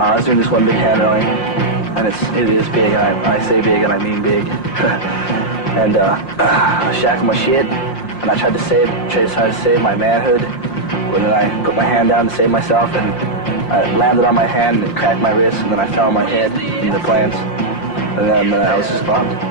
Uh, I was doing this one big hand and it's it is big. I, I say big and I mean big. and uh, I shacking my shit, and I tried to save tried to save my manhood. When I put my hand down to save myself, and I landed on my hand and cracked my wrist, and then I fell on my head in the plants, and then uh, I was just bummed.